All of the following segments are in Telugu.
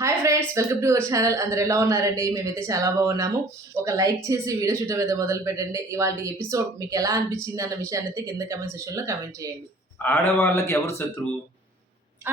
Hi friends welcome to our channel అందరు ఎలా ఉన్నారండి? మేమైతే చాలా బాగున్నాము. ఒక లైక్ చేసి వీడియో చూడటం అయితే మొదలు పెట్టండి ఇవాళ ఎపిసోడ్ మీకు ఎలా అనిపించింది అన్న విషయాన్ని అయితే కింద కమెంట్ సెక్షన్లో కమెంట్ చేయండి. ఆడవాళ్ళకి ఎవరు శత్రువు?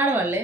ఆడవాళ్ళే.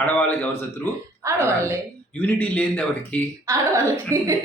ఆడవాళ్ళకి ఎవరు శత్రువు? ఆడవాళ్ళే. యూనిటీ లేనిది ఎవరికి? ఆడవాళ్ళకి.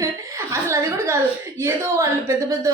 అసలు అది కూడా కాదు. ఏదో వాళ్ళు పెద్ద పెద్ద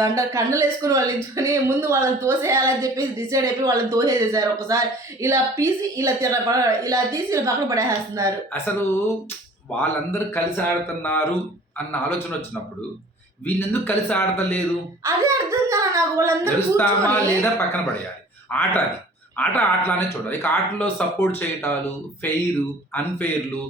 అంటే కండలు వేసుకుని వాళ్ళు ఇంచుకొని ముందు వాళ్ళని తోసేయాలని చెప్పేసి డిసైడ్ అయిపోయి వాళ్ళని తోసేసేసారు ఒకసారి. ఇలా పీసి ఇలా తిన- ఇలా తీసి ఇలా పక్కన పడేస్తున్నారు అసలు వాళ్ళందరూ కలిసి ఆడుతున్నారు అన్న ఆలోచన వచ్చినప్పుడు వీళ్ళెందుకు కలిసి ఆడతలేదు అదే అర్థం కాదు నాకు. వాళ్ళందరూ లేదా పక్కన పడేయాలి. ఆట అది. ఆట ఆటలానే చూడాలి. ఇక ఆటలో సపోర్ట్ చేయటాలు ఫెయిర్ అన్ఫెయిర్లు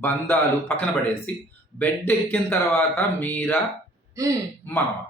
బంధాలు పక్కన పడేసి బెడ్ ఎక్కిన తర్వాత మీరా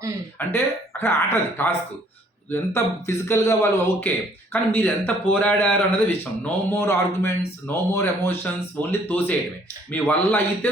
ఉమ్. అంటే అక్కడ ఆట అది టాస్క్ ఎంత ఫిజికల్గా వాళ్ళు ఓకే కానీ మీరు ఎంత పోరాడారు అన్నది విషయం. No more arguments no more emotions only తోసేయడమే. మీ వల్ల అయితే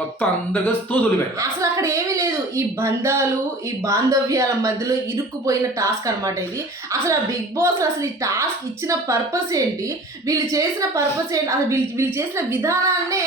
మొత్తం అందరు కలిసి తోసులు అసలు అక్కడ ఏమీ లేదు. ఈ బంధాలు ఈ బాంధవ్యాల మధ్యలో ఇరుక్కుపోయిన టాస్క్ అన్నమాట ఇది. అసలు ఆ బిగ్ బాస్ అసలు ఈ టాస్క్ ఇచ్చిన పర్పస్ ఏంటి? వీళ్ళు చేసిన పర్పస్ ఏంటి? అసలు వీళ్ళు వీళ్ళు చేసిన విధానాన్నే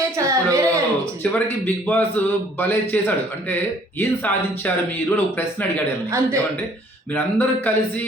చివరికి బిగ్ బాస్ భలే చేశాడు. అంటే ఏం సాధించారు మీరు ప్రశ్న అడిగాడు వీళ్ళని. అంతే. ఏమంటే మీరు అందరూ కలిసి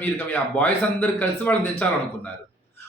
మీరు ఆ బాయ్స్ అందరూ కలిసి వాళ్ళని దించాలనుకున్నారు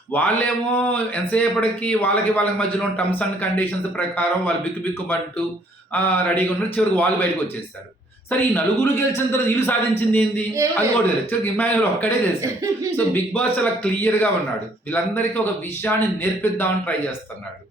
వాళ్ళేమో ఎంతసేపటికి వాళ్ళకి వాళ్ళకి మధ్యలో టర్మ్స్ అండ్ కండిషన్స్ ప్రకారం వాళ్ళు బిక్కు బిక్కుమంటూ ఆ, రెడీగా ఉన్నారు. చివరికి వాళ్ళు బయటకు వచ్చేస్తారు. సరే ఈ నలుగురు గెలిచిన తర్వాత వీళ్ళు సాధించింది ఏంది? అది. కూడా తెలియదు. చివరికి ఇమాన్యుల్ ఒక్కడే తెలిసింది సో బిగ్ బాస్ చాలా క్లియర్గా ఉన్నాడు. వీళ్ళందరికీ ఒక విషయాన్ని నేర్పిద్దామని ట్రై చేస్తున్నాడు.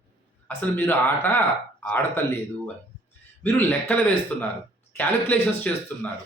అసలు మీరు ఆట ఆడతలేదు అని. మీరు లెక్కలు వేస్తున్నారు. క్యాలిక్యులేషన్స్ చేస్తున్నారు.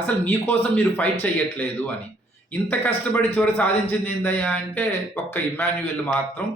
అసలు మీకోసం మీరు ఫైట్ చేయట్లేదు అని. ఇంత కష్టపడి చివరి సాధించింది ఏందయ్యా అంటే ఒక్క ఇమాన్యుయల్ మాత్రం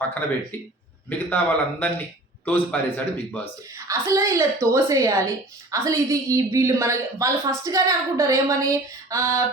పక్కన పెట్టి మిగతా వాళ్ళందరినీ తోసి పారేశాడు బిగ్ బాస్. అసలు ఇలా తోసేయాలి. అసలు ఇది ఈ వీళ్ళు మన వాళ్ళు ఫస్ట్ గానే అనుకుంటారు ఏమని?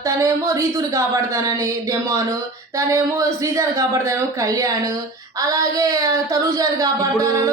తనేమో రీతుని కాపాడతానని డెమోను తనేమో శ్రీధర్ కాపాడుతానేమో కళ్యాణ్. అలాగే తనుజాని కాపాడుకోవటాలు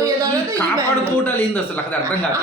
ఏంది అసలు అర్థం కాదు.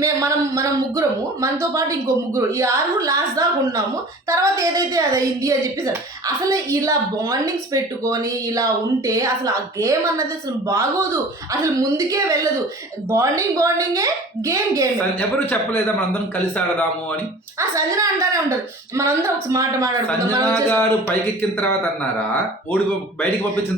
మే- మనం మనం ముగ్గురము మనతో పాటు ఇంకో ముగ్గురు ఈ ఆరుగురు లాస్ట్ దాకా ఉన్నాము తర్వాత ఏదైతే అది అయింది అని చెప్పేసి అసలు ఇలా బాండింగ్స్ పెట్టుకొని ఇలా ఉంటే అసలు ఆ గేమ్ అన్నది అసలు బాగోదు అసలు ముందుకే వెళ్ళదు. బాండింగ్ బాండింగే గేమ్ గేమ్ ఎవరు చెప్పలేదా మనందరం కలిసి ఆడదాము అని? ఆ సంజన అంటానే ఉంటది. మనందరం ఒక మాట వచ్చేసి- గారు పైకెక్కిన తర్వాత అన్నారా? ఓడి బయటికి పంపించిన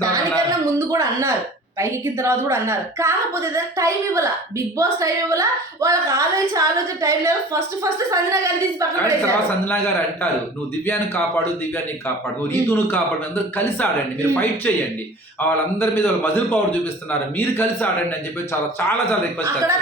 తర్వాత ముందు కూడా అన్నారు. పైకి ఎక్కిన తర్వాత కూడా అన్నారు. కాకపోతే టైం ఇవ్వాల? బిగ్ బాస్ టైం ఇవ్వాల? వాళ్ళకి ఆలోచించి ఆలోచించి టైం లేదు. ఫస్ట్ ఫస్ట్ సంజన గారిని తీసి పక్కన. సంజన గారు అంటారు నువ్వు దివ్యాన్ని కాపాడు దివ్యాన్ని కాపాడు నువ్వు రీతును కాపాడు అందరూ కలిసి ఆడండి మీరు Hmm. ఫైట్ చేయండి. ఆ వాళ్ళందరి మీద వాళ్ళు మజిల్ పవర్ చూపిస్తున్నారు మీరు కలిసి ఆడండి అని చెప్పి చాలా చాలా చాలా రిక్వెస్ట్ అక్కడ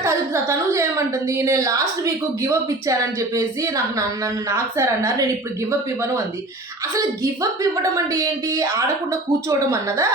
తను చేయమంటుంది నేను లాస్ట్ వీక్ గివ్ అప్ ఇచ్చానని చెప్పేసి నాకు నన్ను నన్ను నాకు సార్ అన్నారు నేను ఇప్పుడు గివ్ అప్ ఇవ్వను అంది. అసలు గివ్ అప్ ఇవ్వడం అంటే ఏంటి? ఆడకుండా కూర్చోవడం అన్నదా?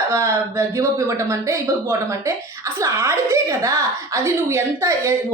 గివ్ అప్ ఇవ్వడం అంటే ఇవ్వకపోవడం అంటే అసలు ఆడితే కదా అది నువ్వు ఎంత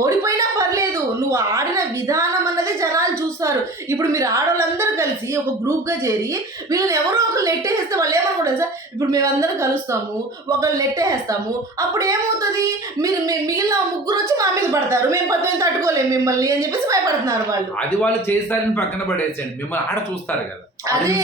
ఓడిపోయినా పర్లేదు నువ్వు ఆడిన విధానం అన్నది జనాలు చూస్తారు. ఇప్పుడు మీరు ఆడవాళ్ళందరూ కలిసి ఒక గ్రూప్గా చేరి వీళ్ళని ఎవరో ఒకరు నెట్టేస్తే వాళ్ళు ఏమనుకుంటారు సార్ ఇప్పుడు మేమందరం కలుస్తాము ఒకళ్ళు నెట్టేస్తాము అప్పుడు ఏమవుతుంది? మీరు మిగిలిన ముగ్గురు వచ్చి మా మీద పడతారు. మేము పద్దెనిమిది తట్టుకోలేము మిమ్మల్ని అని చెప్పేసి భయపడుతున్నారు వాళ్ళు. అది వాళ్ళు చేస్తారని పక్కన పడేసేయండి. మిమ్మల్ని ఆడ చూస్తారు కదా. అదే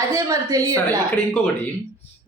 అదే మరి తెలియదు ఇక్కడ ఇంకొకటి.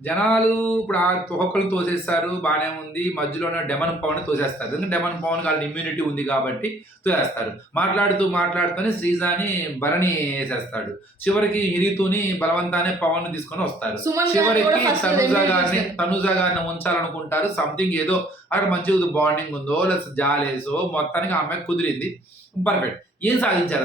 జనాలు ఇప్పుడు ఆ ఒక్కొక్కరు తోసేస్తారు బాగానే ఉంది. మధ్యలోనే డెమన్ పవన్ తోసేస్తారు. ఎందుకంటే డెమన్ పవన్ వాళ్ళ ఇమ్యూనిటీ ఉంది కాబట్టి తోసేస్తారు. మాట్లాడుతూ మాట్లాడుతూనే శ్రీజాని భరణి వేసేస్తాడు. చివరికి హిరితుని బలవంతానే పవన్ తీసుకొని వస్తారు. చివరికి తనుజ గారిని. తనుజ గారిని ఉంచాలనుకుంటారు సంథింగ్ ఏదో అక్కడ మంచి బాండింగ్ ఉందో లేదా జాలేసో మొత్తానికి ఆ అమ్మాయి కుదిరింది. పర్ఫెక్ట్ ఏం సాధించారు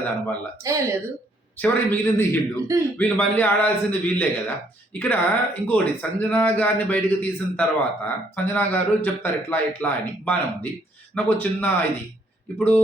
దానివల్ల? లేదు. చివరికి మిగిలింది వీళ్ళు వీళ్ళు మళ్ళీ ఆడాల్సింది వీళ్ళే కదా. ఇక్కడ ఇంకోటి సంజన గారిని బయటకు తీసిన తర్వాత సంజన గారు చెప్తారు ఇట్లా ఇట్లా అని బాగానే ఉంది. నాకు చిన్న ఇది. ఇప్పుడు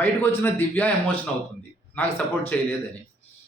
బయటకు వచ్చిన దివ్య ఎమోషన్ అవుతుంది. నాకు సపోర్ట్ చేయలేదని.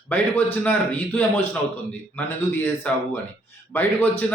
బయటకు వచ్చిన రీతు ఎమోషన్ అవుతుంది. నన్ను ఎందుకు తీసేసావు అని. బయటకు వచ్చిన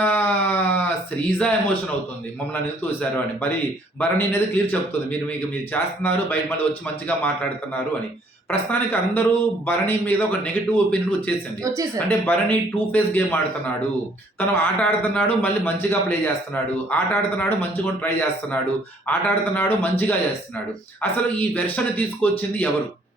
శ్రీజ ఎమోషన్ అవుతుంది. మమ్మల్ని ఎందుకు తోశారు అని. మరి భరణి అనేది క్లియర్ చెప్తుంది. మీరు మీకు మీరు చేస్తున్నారు బయట మళ్ళీ వచ్చి మంచిగా మాట్లాడుతున్నారు అని. ప్రస్తుతానికి అందరూ భరణి మీద ఒక నెగిటివ్ ఒపీనియన్ వచ్చేసింది. అంటే భరణి టూ ఫేస్ గేమ్ ఆడుతున్నాడు. తను ఆట ఆడుతున్నాడు మళ్ళీ మంచిగా ప్లే చేస్తున్నాడు. ఆట ఆడుతున్నాడు మంచిగా ట్రై చేస్తున్నాడు. ఆట ఆడుతున్నాడు మంచిగా చేస్తున్నాడు. అసలు ఈ వెర్షన్ తీసుకొచ్చింది ఎవరు?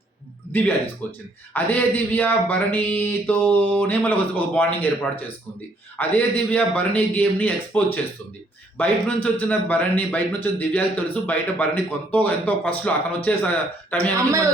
దివ్య తీసుకొచ్చింది. అదే దివ్య భరణితోనే మళ్ళీ ఒక- బాండింగ్ ఏర్పాటు చేసుకుంది. అదే దివ్య భరణి గేమ్ని ఎక్స్పోజ్ చేస్తుంది. బయట నుంచి వచ్చిన భరణి బయట నుంచి వచ్చిన దివ్యాకి తెలుసు బయట భరణి కొంత ఎంతో ఫస్ట్లో అతను వచ్చే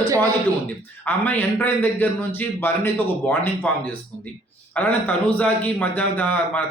వచ్చే పాజిటివ్. ఉంది. అమ్మాయి ఎంటర్ అయిన దగ్గర నుంచి భరణితో ఒక బాండింగ్ ఫామ్ చేసుకుంది. అలానే తనూజాకి మధ్య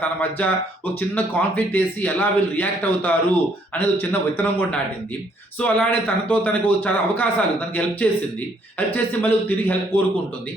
తన మధ్య ఒక చిన్న కాన్ఫ్లిక్ట్ వేసి ఎలా వీళ్ళు రియాక్ట్ అవుతారు అనేది ఒక చిన్న విత్తనం కూడా నాటింది. సో అలానే తనతో తనకు చాలా అవకాశాలు తనకి హెల్ప్ చేసింది. హెల్ప్ చేసి మళ్ళీ తిరిగి హెల్ప్ కోరుకుంటుంది.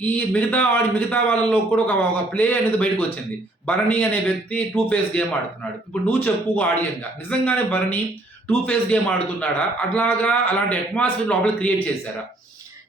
ఈ మిగతా వాడి మిగతా వాళ్ళలో కూడా ఒక ఒక ప్లే అనేది బయటకు వచ్చింది. భరణి అనే వ్యక్తి టూ ఫేస్ గేమ్ ఆడుతున్నాడు. ఇప్పుడు నువ్వు చెప్పు ఆడియంగా నిజంగానే భరణి టూ ఫేస్ గేమ్ ఆడుతున్నాడా? అట్లాగా అలాంటి అట్మాస్ఫియర్ లోపల క్రియేట్ చేశారా?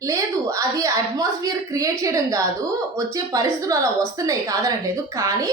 లేదు అది అట్మాస్ఫియర్ క్రియేట్ చేయడం కాదు వచ్చే పరిస్థితులు అలా వస్తున్నాయి కాదనట్లేదు కానీ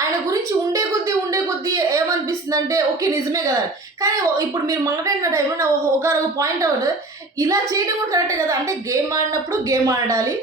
ఆయన గురించి ఉండే కొద్దీ ఉండే కొద్దీ ఏమనిపిస్తుంది అంటే ఓకే నిజమే కదా. కానీ ఇప్పుడు మీరు మాట్లాడిన టైంలో ఒక ఒక పాయింట్ అవుట్ ఇలా చేయడం కూడా కరెక్టే కదా. అంటే గేమ్ ఆడినప్పుడు గేమ్ ఆడాలి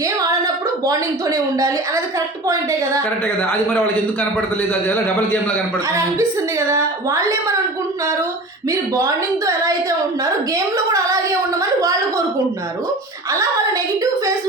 గేమ్ ఆడినప్పుడు బాండింగ్ తోనే ఉండాలి. అనేది కరెక్ట్ పాయింటే కదా. కరెక్టే కదా. అది మరి వాళ్ళకి ఎందుకు కనపడతలేదు? అది ఎలా డబుల్ గేమ్ లా అని కనపడుతుంది అనిపిస్తుంది కదా. వాళ్ళేమని అనుకుంటున్నారు మీరు బాండింగ్తో ఎలా అయితే ఉంటున్నారు గేమ్లో కూడా అలాగే ఉండమని వాళ్ళు కోరుకుంటున్నారు. అలా వాళ్ళ నెగిటివ్ ఫేస్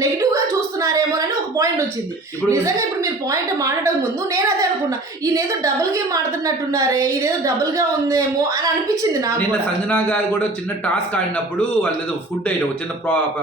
నెగిటివ్గా చూస్తున్నారేమో అని ఒక పాయింట్ వచ్చింది. నిజంగా ఇప్పుడు మీరు పాయింట్ మాట్లాడక ముందు నేను అదే అనుకున్నా ఈయనేదో డబుల్ గేమ్ ఆడుతున్నట్టున్నారే ఇదేదో డబుల్గా ఉందేమో అని అనిపించింది నాకు. సంజనా గారు కూడా చిన్న టాస్క్ ఆడినప్పుడు వాళ్ళు ఏదో ఫుడ్ ఐటమ్ చిన్న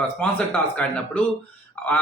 స్పాన్సర్ టాస్క్ ఆడినప్పుడు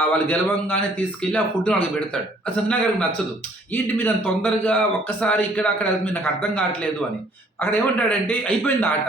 వాళ్ళు గెలవంగానే తీసుకెళ్ళి ఆ ఫుడ్ వాళ్ళకి పెడతాడు. అది సంజనా గారికి నచ్చదు. ఏంటి మీరు అంత తొందరగా ఒక్కసారి ఇక్కడ అక్కడ మీరు నాకు అర్థం కావట్లేదు అని. అక్కడ ఏమంటాడంటే అయిపోయింది ఆట.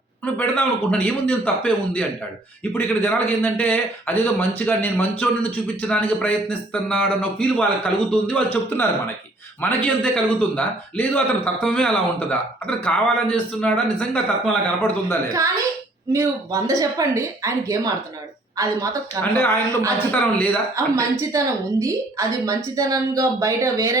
నువ్వు పెడదాం అనుకుంటున్నాను. ఏముంది? తప్పే ఉంది అంటాడు. ఇప్పుడు ఇక్కడ జనాలకి ఏంటంటే అదేదో మంచిగా నేను మంచోడిని చూపించడానికి ప్రయత్నిస్తున్నాడు అన్న ఫీల్ వాళ్ళకి కలుగుతుంది. వాళ్ళు చెప్తున్నారు మనకి. మనకి అంతే కలుగుతుందా? లేదు అతను తత్వమే అలా ఉంటుందా? అతను కావాలని చేస్తున్నాడా? నిజంగా తత్వం అలా కనపడుతుందా లేదు? కానీ మీరు వంద చెప్పండి ఆయన గేమ్ ఆడుతున్నాడు. అది మాత్రం. అంటే ఆయనలో మంచితనం లేదా? మంచితనం ఉంది. అది మంచితనంగా బయట వేరే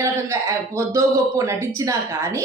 రకంగా కొద్దో గొప్ప నటించినా కానీ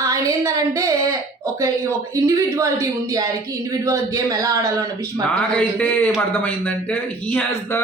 ఆయన ఏందనంటే ఒక ఒక ఇండివిజువాలిటీ ఉంది ఆయనకి. ఇండివిజువల్ గేమ్ ఎలా ఆడాలో అన్న విషయం నాకైతే. ఏమర్థమైందంటే హీ హాస్ ద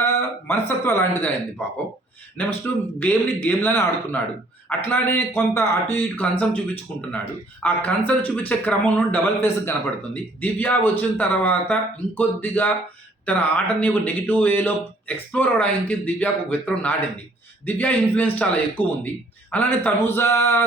మనస్తత్వం అలాంటిది అయింది పాపం. నెక్స్ట్ గేమ్ని గేమ్ లానే ఆడుతున్నాడు. అట్లానే కొంత అటు ఇటు కన్సర్న్ చూపించుకుంటున్నాడు. ఆ కన్సర్న్ చూపించే క్రమంలో డబల్ ఫేస్ కనపడుతుంది. దివ్య వచ్చిన తర్వాత ఇంకొద్దిగా తన ఆటని ఒక నెగిటివ్ వేలో ఎక్స్ప్లోర్ అవడానికి దివ్యకు ఒక విత్తనం నాటింది దివ్య ఇన్ఫ్లుయెన్స్ చాలా ఎక్కువ ఉంది అలానే తనూజ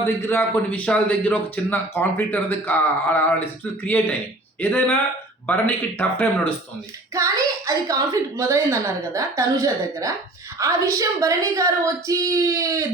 దగ్గర కొన్ని విషయాల దగ్గర ఒక చిన్న కాన్ఫ్లిక్ట్ అనేది అలాంటి సిచ్యువేషన్ క్రియేట్ అయ్యాయి ఏదైనా భరణికి టఫ్ టైం నడుస్తుంది. కానీ అది కాన్ఫ్లిక్ట్ మొదలైంది అన్నారు కదా తనుజ దగ్గర. ఆ విషయం భరణి గారు వచ్చి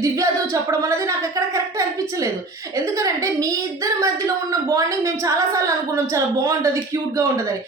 దివ్యతో చెప్పడం అనేది నాకు ఎక్కడ కరెక్ట్ అనిపించలేదు. ఎందుకంటే మీ ఇద్దరి మధ్యలో ఉన్న బాండింగ్ మేము చాలాసార్లు అనుకున్నాం చాలా బాగుంటుంది క్యూట్గా ఉంటుందని.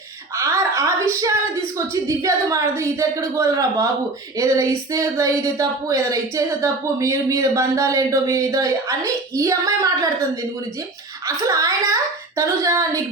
ఆ ఆ విషయాన్ని తీసుకొచ్చి దివ్యతో మాడదు ఇది ఎక్కడికి గోలరా బాబు? ఏదైనా ఇస్తే ఇది తప్పు ఏదైనా ఇచ్చేస్తే తప్పు మీరు మీరు బంధాలు ఏంటో మీ ఇదో అని ఈ అమ్మాయి మాట్లాడుతుంది దీని గురించి. అసలు ఆయన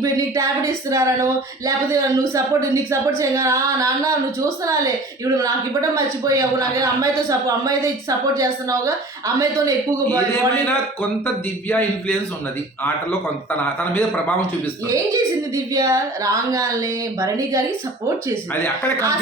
నీకు నీకు టాబ్లెట్ ఇస్తున్నారనో లేకపోతే నువ్వు సపోర్ట్ నీకు సపోర్ట్ చేయగా "ఆ, నాన్న నువ్వు చూస్తున్నాలే ఇప్పుడు నాకు ఇవ్వడం మర్చిపోయావు. నాకు అమ్మాయితో సపోర్ట్ అమ్మాయితో సపోర్ట్ చేస్తున్నావుగా. అమ్మాయితోనే ఎక్కువగా కొంత దివ్య ఇన్ఫ్లుయెన్స్ ఉన్నది. ఆటలో కొంత తన- తన మీద ప్రభావం చూపిస్తుంది. ఏం చేసింది దివ్య? రాగానే భరణి గారికి సపోర్ట్ చేసింది.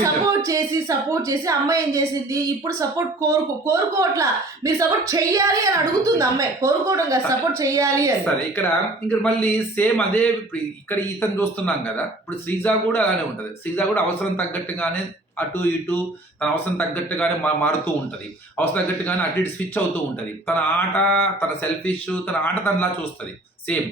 సపోర్ట్ చేసి సపోర్ట్ చేసి అమ్మాయి ఏం చేసింది? ఇప్పుడు సపోర్ట్ కోరుకో కోరుకోవట్లా. మీరు సపోర్ట్ చెయ్యాలి అని అడుగుతుంది అమ్మాయి. కోరుకోవడం కాదు సపోర్ట్ చెయ్యాలి అని. సరే ఇక్కడ ఇక్కడ మళ్ళీ సేమ్ అదే ఇక్కడ ఇతను చూస్తున్నాం కదా. ఇప్పుడు శ్రీజ కూడా అలానే ఉంటుంది. శ్రీజ కూడా అవసరం తగ్గట్టుగానే అటు ఇటు తన అవసరం తగ్గట్టుగానే మా- మారుతూ ఉంటుంది. అవసరం తగ్గట్టుగానే అటు ఇటు స్విచ్ అవుతూ ఉంటుంది. తన ఆట తన సెల్ఫిష్ తన ఆట తనలా చూస్తుంది. సేమ్.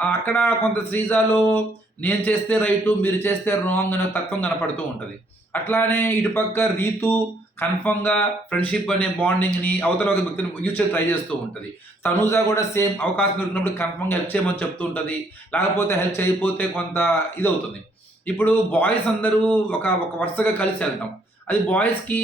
అక్కడ కొంత శ్రీజాలో నేను చేస్తే రైటు మీరు చేస్తే రాంగ్ అనే తత్వం కనపడుతూ ఉంటుంది. అట్లానే ఇటుపక్క రీతు కన్ఫర్మ్గా ఫ్రెండ్షిప్ అనే బాండింగ్ని అవతల ఒక వ్యక్తిని మ్యూచువల్ ట్రై చేస్తూ ఉంటది. తనూజ కూడా సేమ్ అవకాశం దొరికినప్పుడు కన్ఫర్మ్గా హెల్ప్ చేయమని చెప్తూ ఉంటుంది. లేకపోతే హెల్ప్ చేయకపోతే కొంత ఇది అవుతుంది ఇప్పుడు బాయ్స్ అందరూ ఒక ఒక వరుసగా కలిసి వెళ్తాం. అది బాయ్స్కి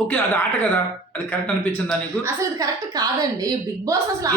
ఓకే అది ఆట కదా? అది కరెక్ట్ అనిపించిందా నీకు? అసలు కరెక్ట్ కాదండి. బిగ్ బాస్ అసలు.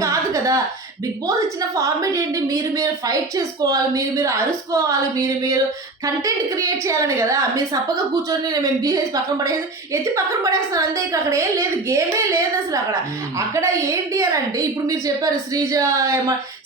కాదు కదా. బిగ్ బాస్ ఇచ్చిన ఫార్మేట్ ఏంటి? మీరు మీరు ఫైట్ చేసుకోవాలి మీరు మీరు అరుసుకోవాలి మీరు మీరు కంటెంట్ క్రియేట్ చేయాలని కదా? మీరు సప్పగా కూర్చొని మేము బీహెచ్ పక్కన పడేసి ఎత్తి పక్కన పడేస్తారు అంతే ఇక అక్కడ ఏం లేదు గేమే లేదు అసలు అక్కడ. అక్కడ ఏంటి అని అంటే ఇప్పుడు మీరు చెప్పారు శ్రీజ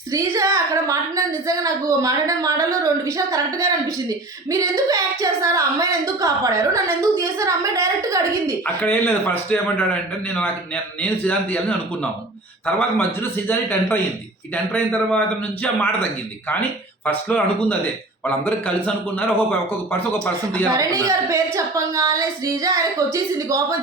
శ్రీజ అక్కడ మాట్లాడిన నిజంగా నాకు మాట్లాడిన మాటలు రెండు విషయాలు కరెక్ట్ గానే అనిపించింది. మీరు ఎందుకు యాక్ట్ చేస్తారు? అమ్మాయిని ఎందుకు కాపాడారు? నన్ను ఎందుకు చేశారు? అమ్మాయి డైరెక్ట్గా అడిగింది. అక్కడ ఏం లేదు. ఫస్ట్ ఏమంటాడంటే నేను నాకు నేను- నేను సిజాన్ తీయాలని అనుకున్నాము. తర్వాత మధ్యలో సిజాన్ ఇటు ఎంటర్ అయ్యింది. ఇటు ఎంటర్ అయిన తర్వాత నుంచి ఆ మాట తగ్గింది. కానీ ఫస్ట్లో అనుకుంది అదే. వాళ్ళందరూ కలిసి అనుకున్నారు. ఒక్కొక్క పర్సన్ ఒక పర్సన్ భరణి తీయాలి గారి పేరు చెప్పంగానే శ్రీజ ఆయనకు వచ్చేసింది కోపం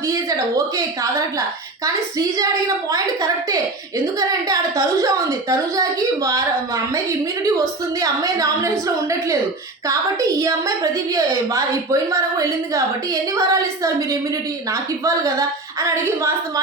తీసేసాడు ఓకే కాదనట్లా. కానీ శ్రీజ అడిగిన పాయింట్ కరెక్టే ఎందుకనంటే ఆడ తనుజ ఉంది. తనుజకి వార అమ్మాయికి ఇమ్యూనిటీ వస్తుంది. అమ్మాయి నామినేషన్స్లో ఉండట్లేదు. కాబట్టి ఈ అమ్మాయి ప్రతి పోయిన వారం వెళ్ళింది కాబట్టి ఎన్ని వారాలు ఇస్తారు మీరు ఇమ్యూనిటీ నాకు ఇవ్వాలి కదా అని అడిగి వాస్తవ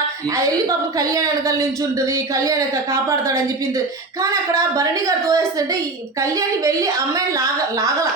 వెళ్ళి పాపం కళ్యాణ్ వెనకాల నుంచి ఉంటుంది కళ్యాణ్ కాపాడతాడని చెప్పింది. కానీ అక్కడ భరణి గారు తోయేస్తుంటే కళ్యాణి కళ్యాణ్ వెళ్ళి అమ్మాయిని లాగ లాగల.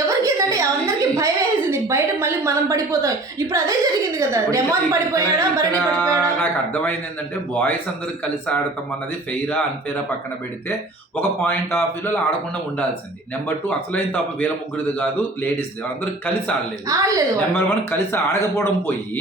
ఎవరికి ఏంటంటే అందరికి భయం వేసింది. బయట మళ్ళీ మనం పడిపోతాం. ఇప్పుడు అదే జరిగింది కదా. డెమాన్ పడిపోయాడా? భరణి పడిపోయాడా? నాకు అర్థమైంది ఏంటంటే బాయ్స్ అందరూ కలిసి ఆడటం అన్నది ఫెయిరా అన్ఫెయిరా పక్కన పెడితే ఒక పాయింట్ ఆఫ్ వ్యూలో ఆడకుండా ఉండాల్సింది. నెంబర్ టూ అసలైన తప్పు వీళ్ళ ముగ్గురిది కాదు లేడీస్ అందరూ కలిసి ఆడలేదు. నెంబర్ వన్ కలిసి ఆడకపోవడం పోయి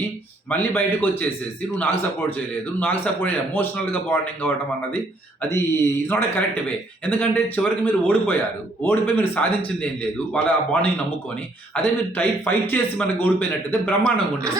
మళ్ళీ బయటకు వచ్చేసేసి నువ్వు నాకు సపోర్ట్ చేయలేదు నువ్వు నాకు సపోర్ట్ ఎమోషనల్గా బాండింగ్ అవ్వడం అన్నది అది is not a correct way ఎందుకంటే చివరికి మీరు ఓడిపోయారు. ఓడిపోయి మీరు సాధించింది ఏం లేదు. వాళ్ళ బాండింగ్ నమ్ముకొని అదే మీరు టైట్ ఫైట్ చేసి మనకు ఓడిపోయినట్టయితే బ్రహ్మాండంగా ఉండేది.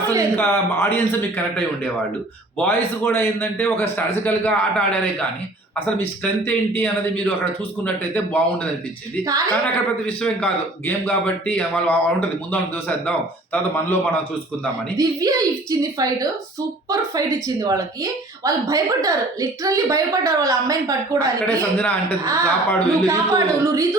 అసలు ఇంకా ఆడియన్స్ మీకు కనెక్ట్ అయి ఉండేవాళ్ళు. బాయ్స్ కూడా ఏంటంటే ఒక స్ట్రాటజికల్గా ఆట ఆడారే కానీ అసలు మీ స్ట్రెంత్ ఏంటి అన్నది మీరు అక్కడ చూసుకున్నట్టయితే బాగుండదు అనిపించింది. కానీ అక్కడ పెద్ద విషయం కాదు. గేమ్ కాబట్టి వాళ్ళు ఉంటుంది. ముందు వాళ్ళని చూసేద్దాం తర్వాత మనలో మనం చూసుకుందామని. దివ్య ఇచ్చింది ఫైట్ సూపర్ ఫైట్ ఇచ్చింది వాళ్ళకి. వాళ్ళు భయపడ్డారు. లిటరల్లీ భయపడ్డారు వాళ్ళ అమ్మాయిని పట్టుకోవడానికి. సంజన అంటే కాపాడు కాపాడు నీకు నువ్వు రీతు.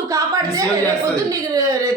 నువ్వు కాపాడితే. రేపొద్దు నీకు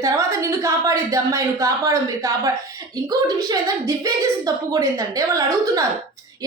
తర్వాత నిన్ను కాపాడిద్ది అమ్మాయి నువ్వు కాపాడు మీరు కాపాడు. ఇంకొకటి విషయం ఏంటంటే దివ్య చేసిన తప్పు కూడా ఏంటంటే వాళ్ళు అడుగుతున్నారు.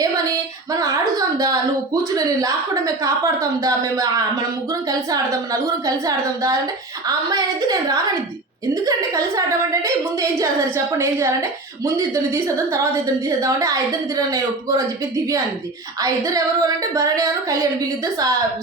ఏమని? మనం ఆడుదాం దా నువ్వు కూర్చుని నేను లాక్కుండా మేము కాపాడుతాం దా మేము మనం ముగ్గురం కలిసి ఆడదాం నలుగురం కలిసి ఆడదాం దా అంటే ఆ అమ్మాయి అనేది నేను రాననిద్ది. ఎందుకంటే కలిసి ఆడడం అంటే ముందు ఏం చేయాలి సరే? చెప్పండి ఏం చేయాలంటే ముందు ఇద్దరిని తీసేద్దాం తర్వాత ఇద్దరిని తీసేద్దాం అంటే ఆ ఇద్దరిని తిరగ నేను ఒప్పుకోరు అని చెప్పి దివ్య అనింది. ఆ ఇద్దరు ఎవరు అంటే భరణి అను కళ్యాణ్ వీళ్ళిద్దరు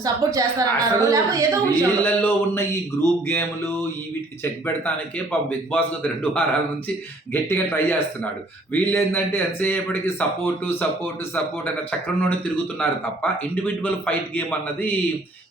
సపోర్ట్ చేస్తారన్నారు. లేకపోతే ఏదో. వీళ్ళల్లో ఉన్న ఈ గ్రూప్ గేమ్లు వీటికి చెక్ పెడతానికే పాపం బిగ్ బాస్ గత రెండు వారాల నుంచి గట్టిగా ట్రై చేస్తున్నాడు. వీళ్ళు ఏంటంటే ఎంతసేపటికి సపోర్టు సపోర్టు సపోర్ట్ అనే చక్రంలోనే తిరుగుతున్నారు తప్ప ఇండివిజువల్ ఫైట్ గేమ్ అన్నది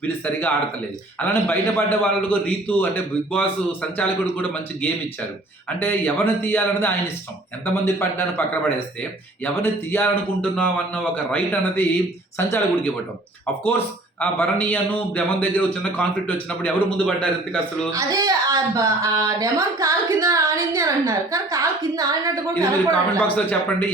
వీళ్ళు సరిగా ఆడతలేదు. అలానే బయటపడ్డ వాళ్ళకు రీతు అంటే బిగ్ బాస్ సంచాలకుడు కూడా మంచి గేమ్ ఇచ్చారు. అంటే ఎవరిని తీయాలన్నది ఆయన ఇష్టం. ఎంతమంది పడ్డాను పక్కన పడేస్తే ఎవరిని తీయాలనుకుంటున్నాం అన్న ఒక రైట్ అన్నది సంచాలకుడికి ఇవ్వటం. అఫ్ కోర్స్ ఆ భరణీయను డెమన్ దగ్గర చిన్న కాన్ఫ్లిక్ట్ వచ్చినప్పుడు ఎవరు ముందు పడ్డారు ఎందుకు అసలు? అదే ఆ డెమాన్ కాల్ కింద ఆడింది అని అంటున్నారు. కానీ కాల్ కింద ఆడినట్టు కూడా కామెంట్. బాక్స్లో చెప్పండి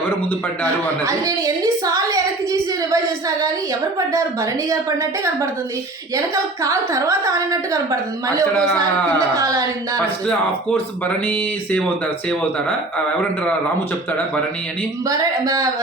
ఎవరు ముందు పడ్డారు అన్నది. నేను ఎన్ని సార్లు వెనక్కి చేసి రివైజ్ చేసినా కానీ ఎవరు పడ్డారు? భరణి గారు పడినట్టే కనపడుతుంది. వెనకాల కాల్ తర్వాత ఆడినట్టు కనపడుతుంది. మళ్ళీ అక్కడ ఒక్కోసారి కింద కాల్ ఆడిందా first of course Bharani save అవుతారా సేవ్ అవుతారా ఆ, ఎవరంటారా? రాము చెప్తాడా భరణి అని?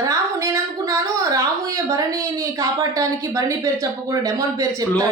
రాము నేను అనుకున్నాను రాముయే భరణిని కాపాడటానికి భరణి పేరు చెప్పకుండా డెమాన్ పేరు చెప్పింది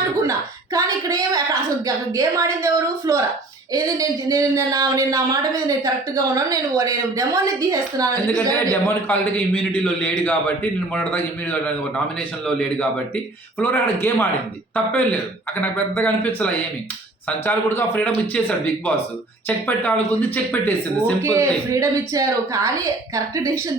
అనుకున్నా. కానీ ఇక్కడ ఏం అక్కడ అసలు గేమ్ ఆడింది ఎవరు? ఫ్లోరా. ఏది నేను నేను నా నేను నా మాట మీద నేను కరెక్ట్గా ఉన్నాను నేను నేను డెమోని తీసేస్తున్నాను ఎందుకంటే డెమోన్ కాల్కి ఇమ్యూనిటీలో లేడు కాబట్టి నేను మొన్నటిదాకా ఇమ్యూనిటీ నామినేషన్లో లేడు కాబట్టి ఫ్లోర్ అక్కడ గేమ్ ఆడింది. తప్పేం లేదు. అక్కడ నాకు పెద్దగా అనిపించలే ఏమి. సంచాలకుడుగా ఫ్రీడమ్ ఇచ్చేసాడు బిగ్ బాస్. చెక్ పెట్టాలనుకుంది చెక్ పెట్టేసింది. సింపుల్ ఫ్రీడమ్ ఇచ్చారు. కానీ కరెక్ట్ డెసిషన్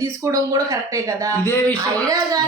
తీసుకోవడం కూడా కరెక్టే కదా. ఇదే విషయం.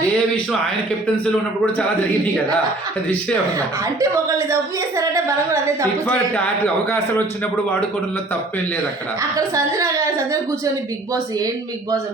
ఇదే విషయం. ఆయన కెప్టెన్సీలో ఉన్నప్పుడు కూడా చాలా జరిగింది కదా. అది విషయం. అంటే ఒకళ్ళు తప్పు చేస్తారంటే మనం కూడా అదే తప్పు అవకాశాలు వచ్చినప్పుడు వాడుకోవడంలో తప్పేం లేదు అక్కడ. అక్కడ సంజన గారు సంజన కూర్చొని బిగ్ బాస్ ఏంటి బిగ్ బాస్?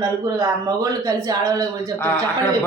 నలుగురు మగోళ్ళు కలిసి ఆడవాళ్ళ గురించి చెప్పండి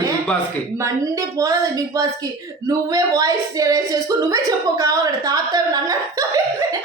బిగ్ బాస్కి మండి పోలేదు బిగ్ బాస్కి నువ్వే వాయిస్ రేస్ చేసుకో నువ్వే చెప్పు కావాలంటే తాత నన్ను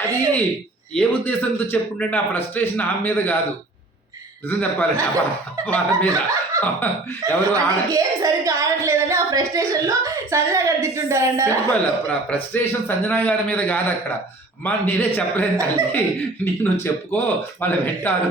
అది ఏ ఉద్దేశంతో చెప్పుంటే ఆ ఫ్రస్ట్రేషన్ ఆమె మీద కాదు. నిజం చెప్పాలంటే వాళ్ళ మీద. ఎవరు గేమ్ సరిగ్గా ఆడట్లేదని ఆ ఫ్రస్ట్రేషన్లో సంజన గారు తిట్టుంటారంట. ఫ్రస్ట్రేషన్ సంజనా గారి మీద కాదు అక్కడ. అమ్మా నేనే చెప్పలేను తల్లి. నేను చెప్పుకో వాళ్ళు వింటారు.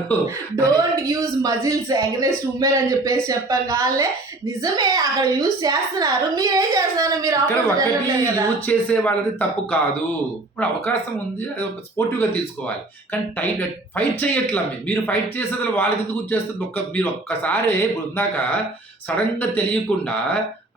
Don't use muscles against women అని చెప్పేసి చెప్పాం కాలే నిజమే అక్కడ యూజ్ చేస్తున్నారు. మీరేం చేస్తున్నారు? మీరు opposite ఒకటి. యూజ్ చేసే వాళ్ళది తప్పు కాదు. ఇప్పుడు అవకాశం ఉంది అది ఒక స్పోర్టివ్గా తీసుకోవాలి. కానీ టైట్ ఫైట్ చేయట్లా మీరు. మీరు ఫైట్ చేసేది వాళ్ళకి ఎందుకు చేస్తుంది ఒక్క మీరు ఒక్కసారి ఇప్పుడు సడన్గా తెలియకుండా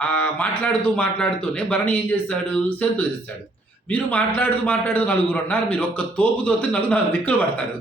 ఆ మాట్లాడుతూ మాట్లాడుతూనే భరణి ఏం చేస్తాడు? సెంతు చేస్తాడు మీరు మాట్లాడుతూ మాట్లాడుతూ నలుగురు ఉన్నారు మీరు ఒక్క తోపు తోతే నలుగురు నాలుగు దిక్కులు పడతారు.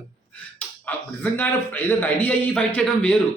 ఆ నిజంగానే ఏదో రెడీ అయ్యి ఫైట్ చేయడం వేరు.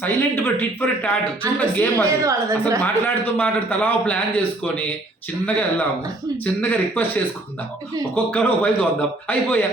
సైలెంట్ టిట్ ఫర్ టాట్ చిన్న గేమ్ అది. అసలు మాట్లాడుతూ మాట్లాడుతూ అలా ప్లాన్ చేసుకొని చిన్నగా వెళ్దాము చిన్నగా రిక్వెస్ట్ చేసుకుందాం ఒక్కొక్కరు ఒక వైపు వద్దాం అయిపోయా.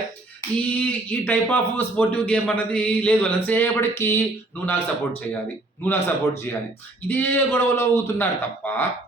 ఈ ఈ టైప్ ఆఫ్ స్పోర్టివ్ గేమ్ అనేది లేదు. వాళ్ళ సేపటికి నువ్వు నాకు సపోర్ట్ చేయాలి. నువ్వు నాకు సపోర్ట్ చేయాలి. ఇదే గొడవలో అవుతున్నారు తప్ప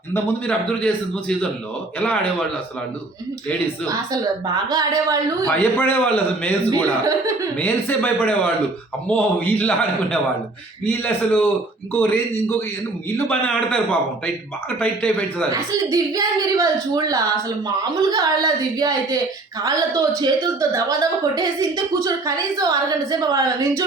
ఇంత ముందు మీరు అబ్జర్వ్ చేసిన సీజన్లో ఎలా ఆడేవాళ్ళు అసలు వాళ్ళు? లేడీస్ అసలు బాగా ఆడేవాళ్ళు. భయపడేవాళ్ళు అసలు మేల్స్ కూడా. మేల్సే భయపడేవాళ్ళు. అమ్మో వీళ్ళ అనుకునేవాళ్ళు వీళ్ళు అసలు ఇంకో రేంజ్ ఇంకొక వీళ్ళు బాగానే ఆడతారు పాపం. టైట్ బాగా టైట్ టైప్ అవుతుంది అసలు దివ్య మీరు వాళ్ళు చూడలా? అసలు మామూలుగా ఆడలా దివ్య అయితే? కాళ్ళతో చేతులతో దబా దబా కొట్టేసి ఇంతే కూర్చొని కనీసం అరగంట సేపు వాళ్ళ నించో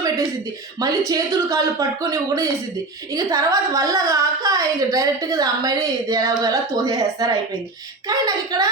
పెట్టేసిద్ది మళ్ళీ చేతులు కాళ్ళు పట్టుకొని కూడా చేసిద్ది ఇక తర్వాత వల్ల కాక ఇక డైరెక్ట్గా అమ్మాయిని ఇది ఎలాగో తోసేస్తారు అయిపోయింది. కానీ నాకు ఇక్కడ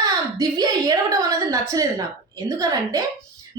దివ్య ఏడవడం అనేది నచ్చలేదు నాకు. ఎందుకనంటే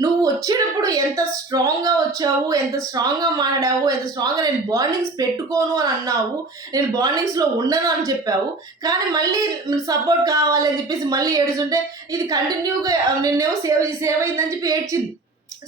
నువ్వు వచ్చేటప్పుడు ఎంత స్ట్రాంగ్గా వచ్చావు ఎంత స్ట్రాంగ్గా మాట్లాడావు ఎంత స్ట్రాంగ్గా నేను బాండింగ్స్ పెట్టుకోను అని అన్నావు నేను బాండింగ్స్లో ఉండను అని చెప్పావు కానీ మళ్ళీ సపోర్ట్ కావాలి అని చెప్పేసి మళ్ళీ ఏడుస్తుంటే ఇది కంటిన్యూగా నిన్నేమో సేవ్ సేవ్ అయిందని చెప్పి ఏడ్చింది.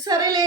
సరేలే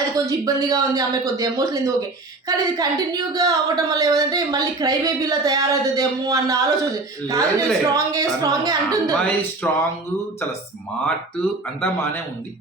అది కొంచెం ఇబ్బందిగా ఉంది ఆమె కొద్దిగా ఎమోషన్ ఉంది ఓకే. కానీ ఇది కంటిన్యూగా అవ్వటం వల్ల ఏమంటే మళ్ళీ క్రై బేబీలా తయారవుతుందేమో అన్న ఆలోచన. కాదు నేను స్ట్రాంగ్ స్ట్రాంగ్ అంటుంది అమ్మాయి స్ట్రాంగ్ చాలా స్మార్ట్ అంతా బానే ఉంది.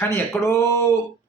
కానీ ఎక్కడో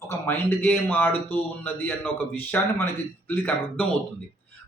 ఒక మైండ్ గేమ్ ఆడుతూ ఉన్నది అన్న ఒక విషయాన్ని మనకి అర్థం అవుతుంది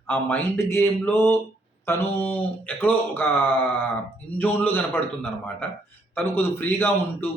ఆ మైండ్ గేమ్లో తను ఎక్కడో ఒక ఇంజోన్లో కనపడుతుంది అనమాట తను కొద్దిగా ఫ్రీగా ఉంటూ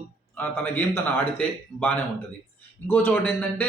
తన గేమ్ తను ఆడితే బాగానే ఉంటుంది. ఇంకో చోట ఏంటంటే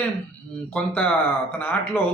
కొంత తన ఆటలో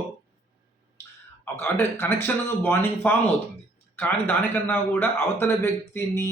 ఒక అంటే కనెక్షన్ బాండింగ్ ఫామ్ అవుతుంది. కానీ దానికన్నా కూడా అవతల వ్యక్తిని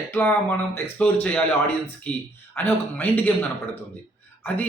ఎట్లా మనం ఎక్స్ప్లోర్ చేయాలి ఆడియన్స్కి అనే ఒక మైండ్ గేమ్ కనపడుతుంది. అది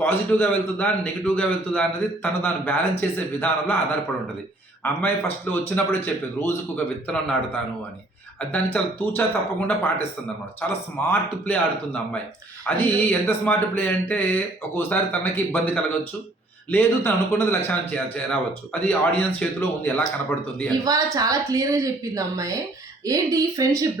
పాజిటివ్గా వెళ్తుందా నెగిటివ్గా వెళ్తుందా అన్నది తను దాన్ని బ్యాలెన్స్ చేసే విధానంలో ఆధారపడి ఉంటుంది. ఆ అమ్మాయి ఫస్ట్లో వచ్చినప్పుడే చెప్పేది రోజుకు ఒక విత్తనం నాటుతాను అని. దాన్ని చాలా తూచా తప్పకుండా పాటిస్తుంది అనమాట చాలా స్మార్ట్ ప్లే ఆడుతుంది అమ్మాయి. అది ఎంత స్మార్ట్ ప్లే అంటే ఒక్కోసారి తనకి ఇబ్బంది కలగవచ్చు లేదు తను అనుకున్నది లక్ష్యాన్ని చేరవచ్చు. అది ఆడియన్స్ చేతిలో ఉంది ఎలా కనపడుతుంది. ఇవాళ చాలా క్లియర్గా చెప్పింది అమ్మాయి. ఏంటి ఫ్రెండ్షిప్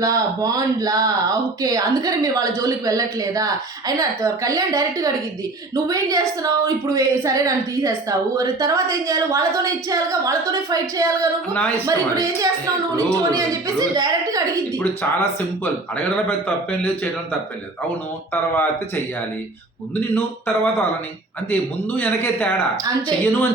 లా బాండ్ లా ఓకే అందుకని మీరు వాళ్ళ జోలికి వెళ్ళట్లేదా? అయినా కళ్యాణ్ డైరెక్ట్గా అడిగిద్ది నువ్వేం చేస్తున్నావు? ఇప్పుడు సరే నన్ను తీసేస్తావు. తర్వాత ఏం చేయాలి? వాళ్ళతోనే ఇచ్చేయాలిగా? వాళ్ళతోనే ఫైట్ చేయాలిగా నువ్వు? మరి ఇప్పుడు. ఏం చేస్తున్నావు? నువ్వు నించోని అని చెప్పేసి డైరెక్ట్ ఇప్పుడు చాలా సింపుల్. అడగడం పెద్ద తప్పేం లేదు చేయడం తప్పేం లేదు. అవును తర్వాత చెయ్యాలి. ముందు నిన్ను తర్వాత వాళ్ళని. అంతే ముందు వెనకే తేడా. చెయ్యను అని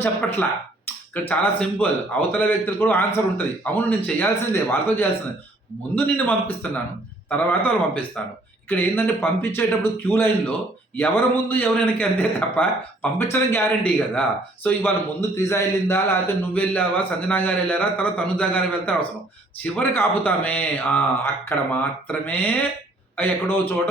చెప్పట్లా. ఇక్కడ చాలా సింపుల్. అవతల వ్యక్తులు కూడా ఆన్సర్ ఉంటుంది. అవును నేను చేయాల్సిందే వాళ్ళతో చేయాల్సిందే. ముందు నిన్ను పంపిస్తున్నాను తర్వాత వాళ్ళు పంపిస్తాను. ఇక్కడ ఏంటంటే పంపించేటప్పుడు క్యూ లైన్లో ఎవరు ముందు ఎవరు వెనక్కి అంతే తప్ప పంపించడం గ్యారంటీ కదా. సో ఇవాళ ముందు త్రిజా వెళ్ళిందా? లేకపోతే నువ్వు వెళ్ళావా? సంజనా గారు వెళ్ళారా? తర్వాత తనుజ గారు వెళ్తే అవసరం. చివరికి ఆపుతామే. ఆ, అక్కడ మాత్రమే ఎక్కడో చోట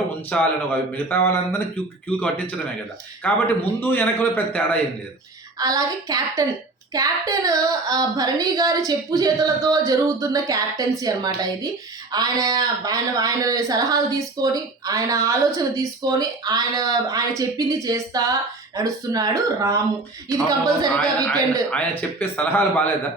ఉంచాలని మిగతా వాళ్ళందరినీ క్యూ క్యూ కట్టించడమే కదా. కాబట్టి ముందు వెనకలో పెద్ద తేడా ఏం లేదు. అలాగే క్యాప్టెన్ కెప్టెన్ ఆ, భరణి గారి చెప్పు చేతులతో జరుగుతున్న క్యాప్టెన్సీ అన్నమాట ఇది. ఆయన ఆయన ఆయన సలహాలు తీసుకొని ఆయన ఆలోచన తీసుకొని ఆయన ఆయన చెప్పింది చేస్తా నడుస్తున్నాడు రాము. ఇది కంపల్సరీగా వీకెండ్ ఆయన చెప్పే సలహాలు బాగాలేదా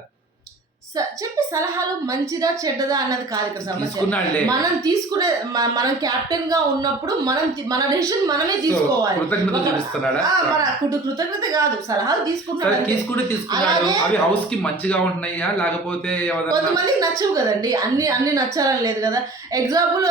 చెప్పే సలహాలు మంచిదా చెడ్డదా అన్నది కాదు ఇక్కడ సమస్య. మనం తీసుకునే మనం కెప్టెన్గా ఉన్నప్పుడు మనం మన డెసిషన్ మనమే తీసుకోవాలి. మన కృతజ్ఞత కాదు. సలహాలు సరే తీసుకుంటాడు అంతే. తీసుకుంటే తీసుకున్నాడు. అలాగే- అవి హౌస్కి మంచిగా ఉంటున్నాయా? లేకపోతే కొంతమందికి నచ్చవు కదండి. అన్ని అన్ని నచ్చాలని లేదు కదా. ఎగ్జాంపుల్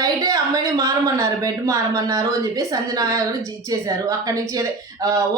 నైటే అమ్మాయిని మారమన్నారు బెడ్ మారమన్నారు అని చెప్పి సంజన గారు ఇచ్చేశారు అక్కడి నుంచి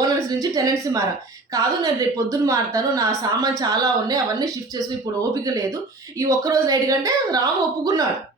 ఓనర్స్ నుంచి టెనెంట్స్ మారా. కాదు నేను రేపు పొద్దున్న మారుతాను నా సామాన్ చాలా ఉన్నాయి అవన్నీ షిఫ్ట్ చేసుకుని ఇప్పుడు ఓపిక లేదు. ఈ ఒక్కరోజు నైట్ కంటే రాము ఒప్పుకున్నాడు.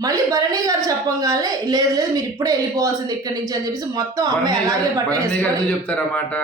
మళ్ళీ భరణి గారు చెప్పంగానే లేదు లేదు మీరు ఇప్పుడే వెళ్ళిపోవాల్సింది ఇక్కడి నుంచి అని చెప్పేసి మొత్తం అమ్మాయి అలాగే ఎందుకు చెప్తారన్నమాట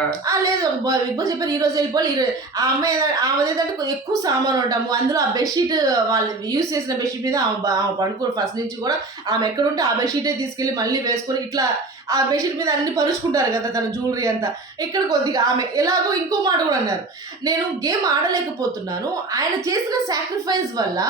లేదు బాస్ చెప్పారు ఈ రోజు వెళ్ళిపోవాలి ఈ రోజు ఆ అమ్మాయి ఆమె ఏంటంటే ఎక్కువ సామాన్ ఉంటాము. అందులో ఆ బెడ్షీట్ వాళ్ళు యూజ్ చేసిన బెడ్షీట్ మీద ఆమె ఆమె పడుకో ఫస్ట్ నుంచి కూడా ఆమె ఎక్కడ ఉంటే ఆ బెడ్షీటే తీసుకెళ్ళి మళ్ళీ వేసుకొని ఇట్లా ఆ బెడ్షీట్ మీద అన్ని పరుచుకుంటారు కదా తన జ్యువెలరీ అంతా. ఇక్కడ కొద్దిగా ఆమె ఎలాగో ఇంకో మాట కూడా అన్నారు. నేను గేమ్ ఆడలేకపోతున్నాను. ఆయన చేసిన సాక్రిఫైస్ వల్ల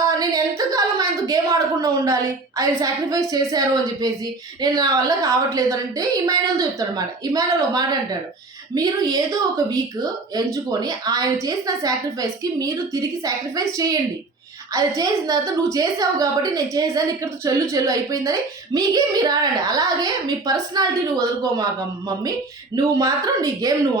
నేను ఎంతకాలం ఆయనతో గేమ్ ఆడకుండా ఉండాలి? ఆయన సాక్రిఫైస్ చేశారు అని చెప్పేసి నేను నా వల్ల కావట్లేదు అంటే ఇమానుయల్తో చెప్తాడు అనమాట ఇమానుయల్ ఒక మాట అంటాడు. మీరు ఏదో ఒక వీక్ ఎంచుకొని ఆయన చేసిన సాక్రిఫైస్కి మీరు తిరిగి సాక్రిఫైస్ చేయండి. అది చేసిన తర్వాత నువ్వు చేసావు కాబట్టి నేను చేశాను ఇక్కడతో చెల్లు చెల్లు అయిపోయిందని మీకే మీరు ఆడండి. అలాగే మీ పర్సనాలిటీ నువ్వు వదులుకోమాక మమ్మీ. నువ్వు మాత్రం నీ గేమ్ నువ్వు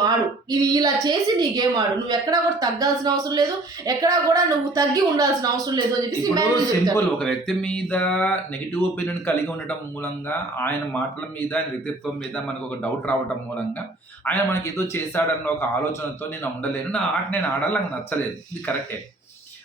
ఆడు. ఇది ఇలా చేసి నీ గేమ్ ఆడు. నువ్వు ఎక్కడా కూడా తగ్గాల్సిన అవసరం లేదు. ఎక్కడా కూడా నువ్వు తగ్గి ఉండాల్సిన అవసరం లేదు అని చెప్తాడు. సింపుల్ ఒక వ్యక్తి మీద నెగిటివ్ ఒపీనియన్ కలిగి ఉండటం మూలంగా ఆయన మాటల మీద ఆయన వ్యక్తిత్వం మీద మనకు ఒక డౌట్ రావటం మూలంగా ఆయన మనకి ఏదో చేశాడన్న ఒక ఆలోచనతో నేను ఉండలేను. నా ఆట నేను ఆడాలి నాకు నచ్చలేదు. ఇది కరెక్టే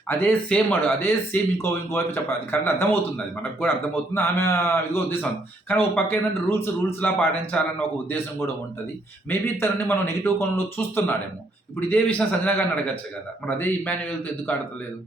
అదే సేమ్ వాడు అదే సేమ్ ఇంకో ఇంకో వైపు చెప్పాలి. అది కరెక్ట్ అర్థమవుతుంది అది. మనకు కూడా అర్థమవుతుంది. ఆమె ఇదిగో ఉద్దేశం కానీ ఒక పక్క ఏంటంటే రూల్స్ రూల్స్ లా పాటించాలన్న ఒక ఉద్దేశం కూడా ఉంటుంది. మేబీ తనని మనం నెగిటివ్ కోణంలో చూస్తున్నాడేమో. ఇప్పుడు ఇదే విషయం సంజన గారిని అడగచ్చు కదా. మరి అదే ఇమాన్యువల్తో ఎందుకు ఆడతలేదు?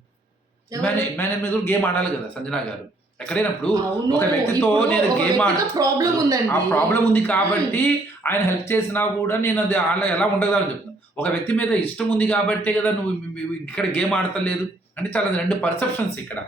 ఇమాన్యు- ఇమాన్యుయల్ మీద కూడా గేమ్ ఆడాలి కదా సంజన గారు. ఎక్కడైనప్పుడు ఒక వ్యక్తితో నేను game ఆడ- ప్రాబ్లం ఉందండి. ఆ ప్రాబ్లం ఉంది కాబట్టి ఆయన హెల్ప్ చేసినా కూడా నేను అది అలా ఎలా ఉండదు అని చెప్తాను ఒక వ్యక్తి మీద ఇష్టం ఉంది కాబట్టే కదా నువ్వు ఇక్కడ గేమ్ ఆడతలేదు. అంటే చాలా రెండు పర్సెప్షన్స్ ఇక్కడ.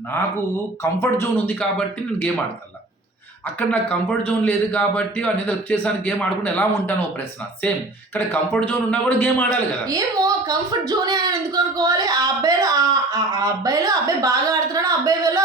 నాకు కంఫర్ట్ జోన్ ఉంది కాబట్టి నేను గేమ్ ఆడతా అక్కడ నాకు కంఫర్ట్ జోన్ లేదు కాబట్టి వాడిని హెల్ప్ చేశాను గేమ్ ఆడుకుని ఎలా ఉంటాను ఓ ప్రశ్న. సేమ్ ఇక్కడ కంఫర్ట్ జోన్ ఉన్నా కూడా గేమ్ ఆడాలి కదా. ఏమో కంఫర్ట్ జోన్ అని ఎందుకు అనుకోవాలి? ఆ అబ్బాయిలు ఆ- అబ్బాయిలు అబ్బాయి బాగా ఆడుతున్నాడు అబ్బాయి వేలో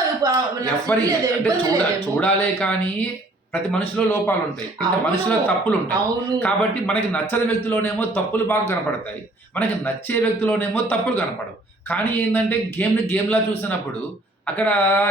ఎవరి చూడాలే కానీ ప్రతి మనిషిలో లోపాలు ఉంటాయి. ప్రతి. మనిషిలో తప్పులు ఉంటాయి. కాబట్టి మనకి నచ్చని వ్యక్తిలోనేమో తప్పులు బాగా కనపడతాయి. మనకి నచ్చే వ్యక్తిలోనేమో తప్పులు కనపడవు. కానీ ఏంటంటే గేమ్ని గేమ్లా చూసినప్పుడు అక్కడ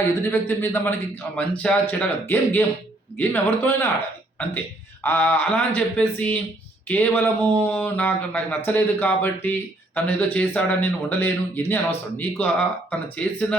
ఎదుటి వ్యక్తి మీద మనకి మంచిగా చెడ గేమ్ గేమ్. గేమ్ ఎవరితో అయినా ఆడాలి. అంతే. అలా అని చెప్పేసి కేవలము నాకు నాకు నచ్చలేదు కాబట్టి తను ఏదో చేశాడని నేను ఉండలేను. ఎన్ని అనవసరం. నీకు తను చేసిన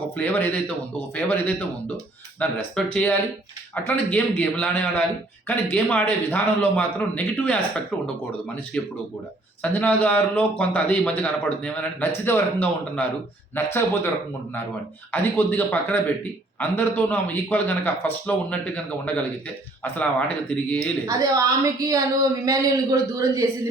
ఒక ఫ్లేవర్ ఏదైతే ఉందో ఒక ఫ్లేవర్ ఏదైతే ఉందో దాన్ని రెస్పెక్ట్ చేయాలి. అట్లనే గేమ్ గేమ్ లానే ఆడాలి. కానీ గేమ్ ఆడే విధానంలో మాత్రం నెగిటివ్ ఆస్పెక్ట్ ఉండకూడదు మనిషికి ఎప్పుడూ కూడా. సంజనా గారిలో కొంత అదే ఈ మధ్య కనపడుతుంది. ఏమనంటే నచ్చితే ఒక రకంగా ఉంటున్నారు నచ్చకపోతే రకంగా ఉంటున్నారు అని. అది కొద్దిగా పక్కన పెట్టి అందరితో ఈక్వల్ కనుక ఫస్ట్లో ఉన్నట్టు కనుక ఉండగలిగితే అసలు ఆ వాటికి తిరిగే లేదు. అదే ఆమెకి అను ఇమాన్యుల్ కూడా దూరం చేసింది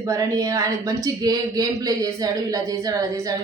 భరణి. ఆయన మంచి గేమ్ గేమ్ ప్లే చేశాడు ఇలా చేశాడు అలా చేశాడు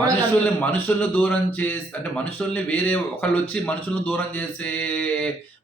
మనుషుల్ని మనుషుల్ని దూరం చేసి అంటే మనుషుల్ని వేరే ఒకళ్ళు వచ్చి మనుషుల్ని దూరం చేసే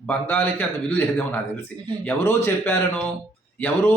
బంధాలకి అంత విలువ లేదేమో నాకు తెలిసి. ఎవరో చెప్పారనో ఎవరో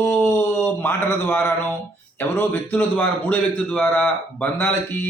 మాటల ద్వారానో ఎవరో వ్యక్తుల ద్వారా మూడో వ్యక్తి ద్వారా బంధాలకి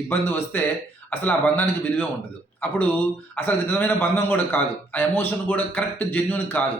ఇబ్బంది వస్తే అసలు ఆ బంధానికి విలువే ఉండదు. అప్పుడు అసలు నిజమైన బంధం కూడా కాదు. ఆ ఎమోషన్ కూడా కరెక్ట్ జెన్యున్ కాదు.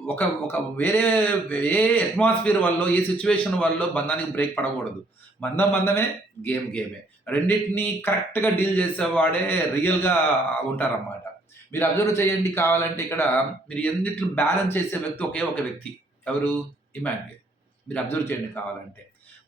ఒక ఒక వేరే ఏ అట్మాస్ఫియర్ వల్ల ఏ సిచ్యువేషన్ వల్ల బంధానికి బ్రేక్ పడకూడదు. బంధం బంధమే గేమ్ గేమే. రెండింటిని కరెక్ట్గా డీల్ చేసేవాడే రియల్గా ఉంటారన్నమాట. మీరు అబ్జర్వ్ చేయండి కావాలంటే ఇక్కడ మీరు ఎన్నిట్లు బ్యాలెన్స్ చేసే వ్యక్తి ఒకే ఒక వ్యక్తి. ఎవరు? ఇమాన్యుయల్. మీరు అబ్జర్వ్ చేయండి కావాలంటే.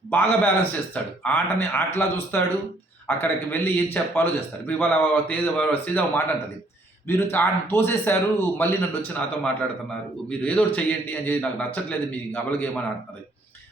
బాగా బ్యాలెన్స్ చేస్తాడు. ఆటని ఆటలా చూస్తాడు. అక్కడికి వెళ్ళి ఏం చెప్పాలో చేస్తాడు. ఇవాళ తేజ తేజ మాట అంటది. మీరు ఆట తోసేశారు మళ్ళీ నన్ను వచ్చి నాతో మాట్లాడుతున్నారు. మీరు ఏదో ఒకటి చెయ్యండి అని చెప్పి నాకు నచ్చట్లేదు మీ అబల గేమ్ అని ఆడుతున్నారు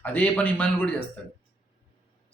అదే పని ఇమాన్యుల్ కూడా చేస్తాడు.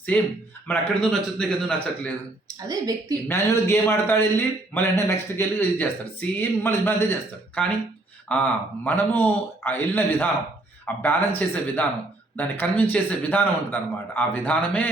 సేమ్. మరి అక్కడ ఎందుకు నచ్చుతుంది ఎందుకు నచ్చట్లేదు? అదే వ్యక్తి. మాన్యువల్ గేమ్ ఆడతాడు వెళ్ళి మళ్ళీ అంటే నెక్స్ట్కి వెళ్ళి ఇది చేస్తాడు. సేమ్ మళ్ళీ అదే చేస్తాడు. కానీ ఆ, మనము ఆ వెళ్ళిన విధానం ఆ బ్యాలెన్స్ చేసే విధానం దాన్ని కన్విన్స్ చేసే విధానం ఉంటుంది అనమాట ఆ విధానమే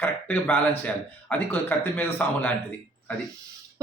కరెక్ట్గా బ్యాలెన్స్ చేయాలి. అది కత్తి మీద సాము లాంటిది. అది.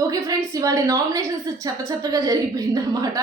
ఓకే ఫ్రెండ్స్ ఇవాళ నామినేషన్స్ చెత్త చెత్తగా జరిగిపోయింది అనమాట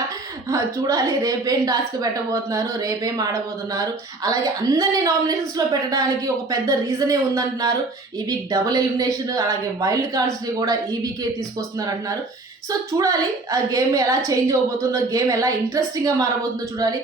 చూడాలి రేపేం టాస్క్ పెట్టబోతున్నారు రేపేం ఆడబోతున్నారు అలాగే అందరినీ నామినేషన్స్లో పెట్టడానికి ఒక పెద్ద రీజనే ఉందంటున్నారు. ఈ వీక్ డబుల్ ఎలిమినేషన్ అలాగే వైల్డ్ కార్డ్స్ని కూడా ఈ వీకే తీసుకొస్తున్నారు అంటున్నారు సో చూడాలి ఆ గేమ్ ఎలా చేంజ్ అవబోతుందో గేమ్ ఎలా ఇంట్రెస్టింగ్గా మారబోతుందో చూడాలి.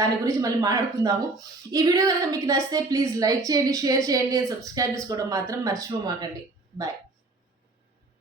దాని గురించి మళ్ళీ మాట్లాడుకుందాము. ఈ వీడియో కనుక మీకు నచ్చితే ప్లీజ్ లైక్ చేయండి షేర్ చేయండి సబ్స్క్రైబ్ చేసుకోవడం మాత్రం మర్చిపోమాకండి. బాయ్.